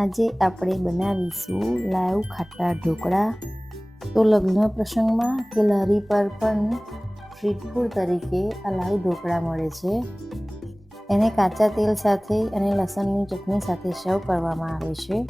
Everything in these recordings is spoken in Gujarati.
આજે આપણે બનાવીશું લાઈવ ખાટા ઢોકળા. તો લગ્ન પ્રસંગમાં કે લારી પર પણ સ્ટ્રીટ ફૂડ તરીકે આ લાઈવ ઢોકળા મળે છે. એને કાચા તેલ સાથે અને લસણની ચટણી સાથે સર્વ કરવામાં આવે છે.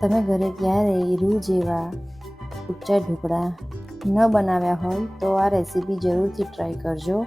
તમે ઘરે ક્યારેય રૂ જેવા ઉચ્ચા ઢોકળા ન બનાવ્યા હોય તો આ રેસીપી જરૂરથી ટ્રાય કરજો.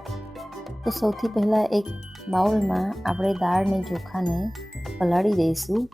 તો સૌથી પહેલાં એક બાઉલમાં આપણે દાળ ને ચોખાને પલાળી દઈશું.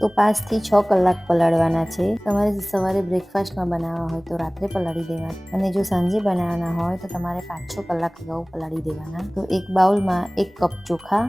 તો પાંચથી છ કલાક પલાળવાના છે. તમારે સવારે બ્રેકફાસ્ટમાં બનાવવા હોય તો રાત્રે પલાળી દેવાના. અને જો સાંજે બનાવવાના હોય તો તમારે પાંચ છ કલાક અગાઉ પલાળી દેવાના. તો એક બાઉલમાં એક કપ ચોખા,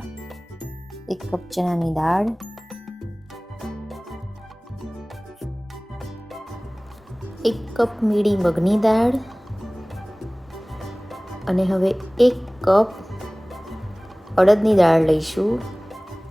એક કપ ચણાની દાળ, એક કપ મીડી મગની દાળ અને હવે એક કપ અડદની દાળ લઈશું.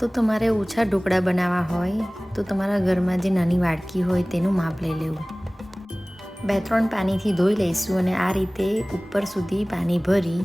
તો તમારે ઓછા ઢોકળા બનાવવા હોય તો તમારા ઘરમાં જે નાની વાડકી હોય તેનું માપ લઈ લેવું. બે ત્રણ પાણીથી ધોઈ લઈશું અને આ રીતે ઉપર સુધી પાણી ભરી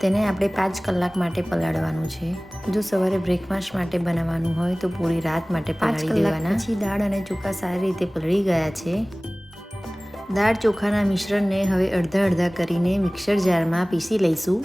તેને આપણે પાંચ કલાક માટે પલાળવાનું છે. જો સવારે બ્રેકફાસ્ટ માટે બનાવવાનું હોય તો પૂરી રાત માટે પલાળી દેવાના. પછી દાળ અને ચોખા સારી રીતે પલળી ગયા છે. દાળ ચોખાના મિશ્રણને હવે અડધા અડધા કરીને મિક્સર જારમાં પીસી લઈશું.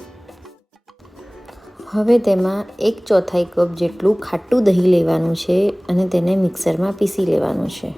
હવે તેમાં એક ચોથાઈ કપ જેટલું ખાટું દહીં લેવાનું છે અને તેને મિક્સરમાં પીસી લેવાનું છે.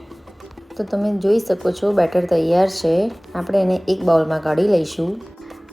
તો તમે જોઈ શકો છો બેટર તૈયાર છે. આપણે એને એક બાઉલમાં કાઢી લઈશું.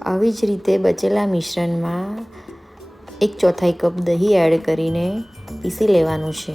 આવી જ રીતે બચેલા મિશ્રણમાં એક ચોથાઈ કપ દહીં એડ કરીને પીસી લેવાનું છે.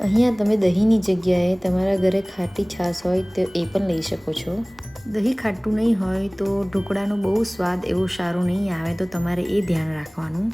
અહીંયા તમે દહીંની જગ્યાએ તમારા ઘરે ખાટી છાશ હોય તો એ પણ લઈ શકો છો. દહીં ખાટું નહીં હોય તો ઢોકળાનો બહુ સ્વાદ એવો સારો નહીં આવે, તો તમારે એ ધ્યાન રાખવાનું.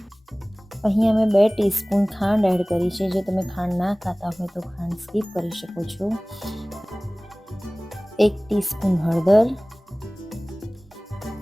અહીં અમે બે ટીસ્પૂન ખાંડ એડ કરી છે. જો તમે ખાંડ ના ખાતા હોય તો ખાંડ સ્કીપ કરી શકો છો. એક ટીસ્પૂન હળદર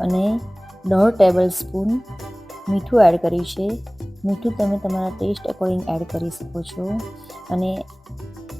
અને દોઢ ટેબલ સ્પૂન મીઠું એડ કર્યું છે. મીઠું તમે તમારા ટેસ્ટ અકોર્ડિંગ એડ કરી શકો છો. અને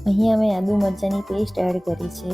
અહીંયા અમે આદુ મરચાંની પેસ્ટ એડ કરી છે.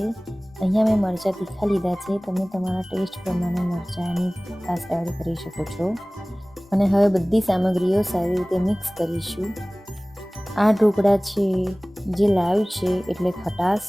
અહીંયા મેં મરચાં તીખા લીધા છે, તમે તમારા ટેસ્ટ પ્રમાણે મરચાંની ખાસ એડ કરી શકો છો. અને હવે બધી સામગ્રીઓ સારી રીતે મિક્સ કરીશું. આ ઢોકળા છે, જે લાઈવ છે એટલે ખટાશ.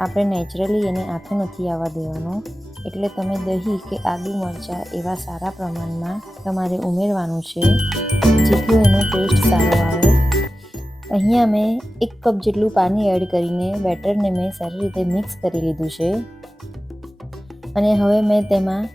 આપણે નેચરલી એને આથો નથી આવવા દેવાનો. એટલે તમે દહીં કે આદુ મરચાં એવા સારા પ્રમાણમાં તમારે ઉમેરવાનું છે. જેટલું એનો ટેસ્ટ સારો અહીંયા મેં એક કપ જેટલું પાણી એડ કરીને બેટરને મેં સારી રીતે મિક્સ કરી લીધું છે. અને હવે મેં તેમાં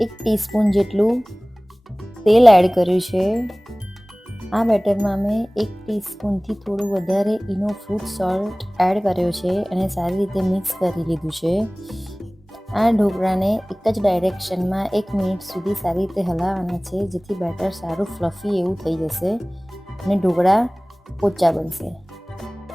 એક ટીસ્પૂન જેટલું તેલ એડ કર્યું છે. આ બેટરમાં મેં એક ટીસ્પૂનથી થોડું વધારે ઇનો ફ્રૂટ સોલ્ટ એડ કર્યો છે અને સારી રીતે મિક્સ કરી લીધું છે. આ ઢોકળાને એક જ ડાયરેક્શનમાં એક મિનિટ સુધી સારી રીતે હલાવવાના છે, જેથી બેટર સારું ફ્લફી એવું થઈ જશે. અને ઢોકળા પોચા બનશે.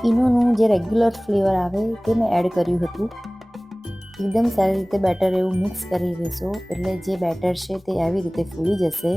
ઇનોનું જે રેગ્યુલર ફ્લેવર આવે તે મેં એડ કર્યું હતું. એકદમ સારી રીતે બેટર એવું મિક્સ કરી લેશો, એટલે જે બેટર છે તે આવી રીતે ફૂલી જશે.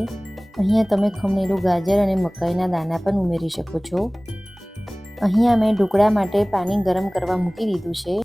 અહીંયા તમે ખમણેલું ગાજર અને મકાઈના દાણા પણ ઉમેરી શકો છો. અહીંયા મેં ઢોકળા માટે પાણી ગરમ કરવા મૂકી દીધું છે.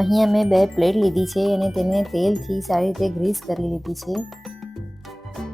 અહીંયા મેં બે પ્લેટ લીધી છે અને તેને તેલથી સારી રીતે ગ્રીસ કરી લીધી છે.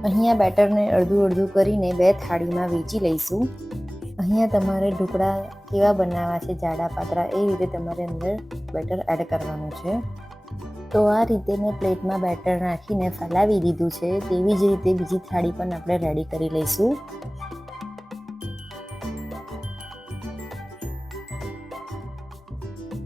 અહીંયા બેટરને અડધું અડધું કરીને બે થાળીમાં વેચી લઈશું. અહીંયા તમારે ઢોકળા કેવા બનાવવા છે, જાડા પાતળા, એ રીતે તમારે અંદર બેટર એડ કરવાનું છે. તો આ રીતે મેં પ્લેટમાં બેટર નાખીને ફેલાવી દીધું છે, તેવી જ રીતે બીજી થાળી પણ આપણે રેડી કરી લઈશું.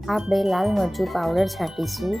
આપણે લાલ મરચું પાવડર છાંટીશું.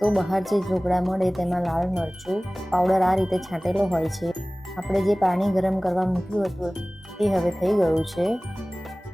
તો બહાર જે ઢોકળા મળે તેમાં લાલ મરચું પાવડર આ રીતે છાંટેલો હોય છે. આપણે જે પાણી ગરમ કરવા મૂક્યું હતું તે હવે થઈ ગયું છે.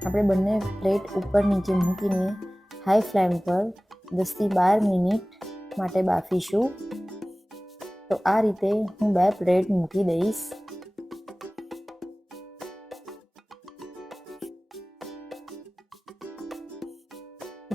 આપણે બંને પ્લેટ ઉપર નીચે મૂકીને હાઈ ફ્લેમ પર દસથી બાર મિનિટ માટે બાફીશું. તો આ રીતે હું બે પ્લેટ મૂકી દઈશ.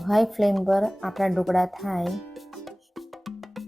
હાઈ ફ્લેમ પર આપણા ઢોકળા થાય.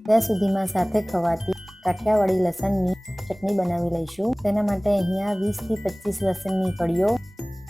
ત્યાં સુધીમાં સાથે ખવાતી કાઠિયાવાડી લસણની ચટણી બનાવી લઈશું. તેના માટે અહીંયા વીસથી પચીસ લસણની કળીઓ,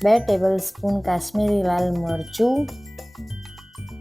બે ટેબલ સ્પૂન કાશ્મીરી લાલ મરચું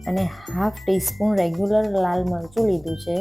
અને હાફ ટીસ્પૂન રેગ્યુલર લાલ મરચું લીધું છે.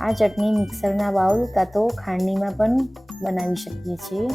આ ચટણી મિક્સરના બાઉલ કાં તો ખાંડનીમાં પણ બનાવી શકીએ છીએ.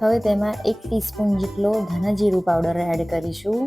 હવે તેમાં એક ટીસ્પૂન જેટલો ધાણા જીરું પાવડર એડ કરીશું.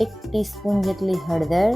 એક ટીસ્પૂન જેટલી હળદર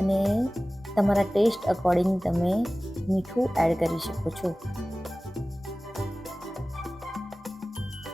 અને તમારા ટેસ્ટ અકોર્ડિંગ તમે મીઠું એડ કરી શકો છો.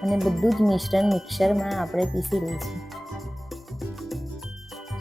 અને બધું જ મિશ્રણ મિક્સરમાં આપણે પીસી લઈશું.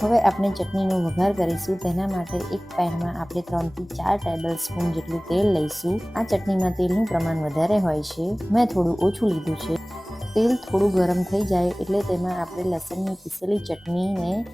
હવે આપણે ચટણીનો વઘાર કરીશું. તેના માટે એક પેનમાં આપણે ત્રણથી ચાર ટેબલ સ્પૂન જેટલું તેલ લઈશું. આ ચટણીમાં તેલનું પ્રમાણ વધારે હોય છે. મેં થોડું ઓછું લીધું છે. તેલ થોડું ગરમ થઈ જાય એટલે તેમાં આપણે લસણની પીસેલી ચટણીને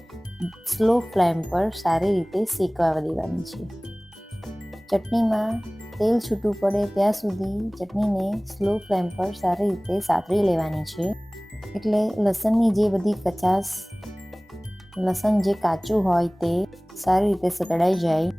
સ્લો ફ્લેમ પર સારી રીતે શેકવા દેવાની છે. ચટણીમાં તેલ છૂટું પડે ત્યાં સુધી ચટણીને સ્લો ફ્લેમ પર સારી રીતે સાતરી લેવાની છે. એટલે લસણની જે બધી કચાસ, લસણ જે કાચું હોય તે સારી રીતે સતડાઈ જાય.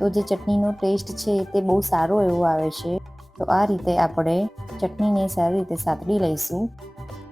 તો જે ચટણીનો ટેસ્ટ છે તે બહુ સારો એવો આવે છે. તો આ રીતે આપણે ચટણીને સારી રીતે સાતડી લઈશું.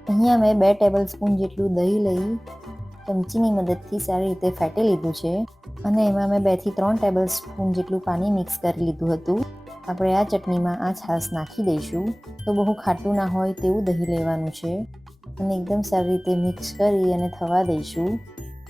અહીંયા મેં બે ટેબલ સ્પૂન જેટલું દહીં લઈ ચમચીની મદદથી સારી રીતે ફેટી લીધું છે અને એમાં મેં બેથી ત્રણ ટેબલ સ્પૂન જેટલું પાણી મિક્સ કરી લીધું હતું. આપણે આ ચટણીમાં આ છાશ નાખી દઈશું. તો બહુ ખાટું ના હોય તેવું દહીં લેવાનું છે. અને એકદમ સારી રીતે મિક્સ કરી અને થવા દઈશું.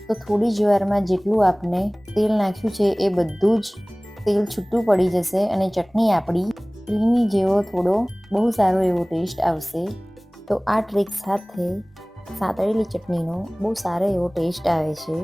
તો થોડી જ વારમાં જેટલું આપણે તેલ નાખ્યું છે એ બધું જ તેલ છૂટું પડી જશે અને ચટણી આપણી ક્રીમી જેવો થોડો બહુ સારો એવો ટેસ્ટ આવશે, તો આ ટ્રીક સાથે સાતળેલી ચટણીનો બહુ સારો એવો ટેસ્ટ આવે છે.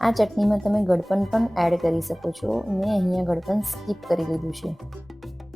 આ ચટણીમાં તમે ગળપણ પણ એડ કરી શકો છો. મેં અહીંયા ગળપણ સ્કીપ કરી લીધું છે.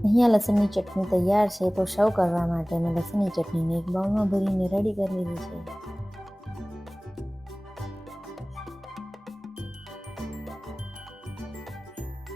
અહીંયા લસણની ચટણી તૈયાર છે, તો સર્વ કરવા માટે મેં લસણની ચટણીને એક બાઉલમાં ભરીને રેડી કરી લીધી છે.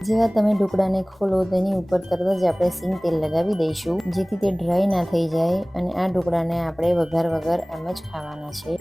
જેવા તમે ઢોકળાને ખોલો તેની ઉપર તરત જ આપણે સિંગ તેલ લગાવી દઈશું, જેથી તે ડ્રાય ના થઈ જાય અને આ ઢોકળાને આપણે વઘાર વગર એમ જ ખાવાના છે.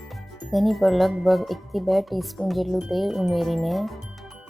તેની પર લગભગ એકથી બે ટીસ્પૂન જેટલું તેલ ઉમેરીને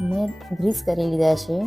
મેં ગ્રીસ કરી લીધા છે.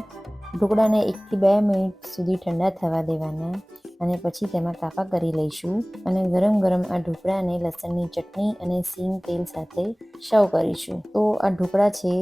ઢોકળાને એકથી બે મિનિટ સુધી ઠંડા થવા દેવાના અને પછી તેમાં કાપા કરી લઈશું અને ગરમ ગરમ આ ઢોકળાને લસણની ચટણી અને સિંગ તેલ સાથે સર્વ કરીશું. તો આ ઢોકળા છે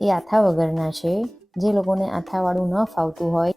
એ આથા વગરના છે. જે લોકોને આથાવાળું ન ફાવતું હોય,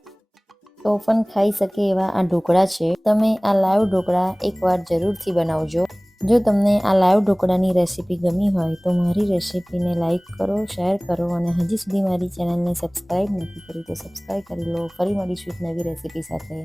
તો પણ ખાઈ શકે એવા આ ઢોકળા છે. તમે આ લાઈવ ઢોકળા એકવાર જરૂરથી બનાવજો. જો તમને આ લાઈવ ઢોકળાની રેસીપી ગમી હોય, તો મારી રેસીપીને લાઈક કરો, શેર કરો અને હજી સુધી મારી ચેનલને સબસ્ક્રાઈબ નથી કરી તો સબસ્ક્રાઈબ કરી લો. ફરી મળીશું એક નવી રેસીપી સાથે.